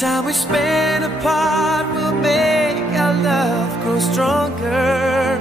time we spend apart will make our love grow stronger.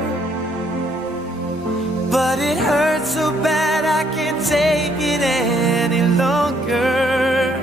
But it hurts so bad I can't take it any longer.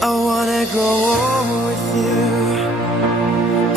I wanna grow old with you.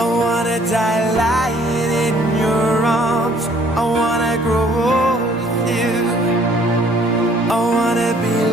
I wanna die lying in your arms. I wanna grow old with you. I wanna be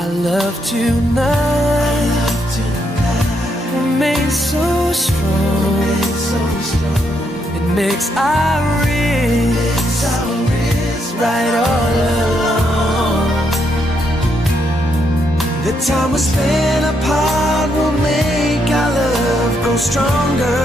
our love tonight remains so strong. It makes our wrists right all along. The time we spend apart will make our love grow stronger.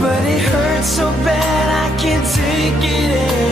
But it hurts so bad I can't take it